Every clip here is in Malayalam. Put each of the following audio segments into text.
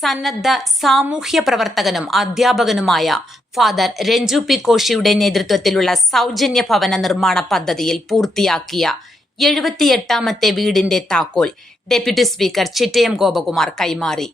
സന്നദ്ധ സാമൂഹ്യ പ്രവർത്തകനും അധ്യാപകനുമായ ഫാദർ രഞ്ജു പി കോഷിയുടെ നേതൃത്വത്തിലുള്ള സൗജന്യ ഭവന നിർമ്മാണ പദ്ധതിയിൽ പൂർത്തിയാക്കിയ എഴുപത്തിയെട്ടാമത്തെ വീടിന്റെ താക്കോൽ ഡെപ്യൂട്ടി സ്പീക്കർ ചിറ്റയം ഗോപകുമാർ കൈമാറി.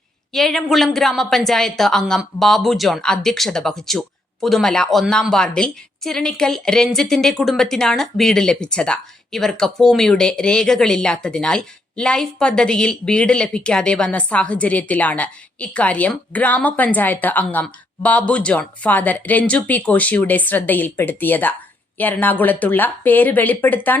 ഏഴംകുളം ഗ്രാമപഞ്ചായത്ത് അംഗം ബാബു ജോൺ അധ്യക്ഷത വഹിച്ചു. പുതുമല ഒന്നാം വാർഡിൽ ചിരണിക്കൽ രഞ്ജിത്തിന്റെ കുടുംബത്തിനാണ് വീട് ലഭിച്ചത്. ഇവർക്ക് ഭൂമിയുടെ രേഖകളില്ലാത്തതിനാൽ ലൈഫ് പദ്ധതിയിൽ വീട് ലഭിക്കാതെ വന്ന സാഹചര്യത്തിലാണ് ഇക്കാര്യം ഗ്രാമപഞ്ചായത്ത് അംഗം ബാബു ജോൺ ഫാദർ രഞ്ജു പി കോശിയുടെ ശ്രദ്ധയിൽപ്പെടുത്തിയത്. എറണാകുളത്തുള്ള പേര് വെളിപ്പെടുത്താൻ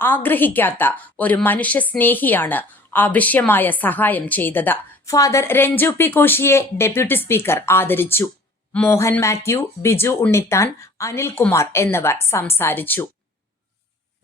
ആഗ്രഹിക്കാത്ത ഒരു മനുഷ്യസ്നേഹിയാണ് ആവശ്യമായ സഹായം ചെയ്തത്. ഫാദർ രഞ്ജു പി കോശിയെ ഡെപ്യൂട്ടി സ്പീക്കർ ആദരിച്ചു. മോഹൻ മാത്യു ബിജു ഉണ്ണിത്താൻ അനിൽകുമാർ എന്നിവർ സംസാരിച്ചു.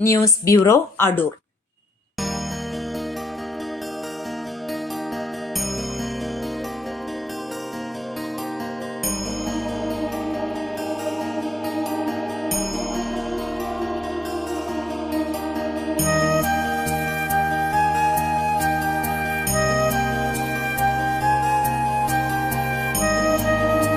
News bureau Adoor.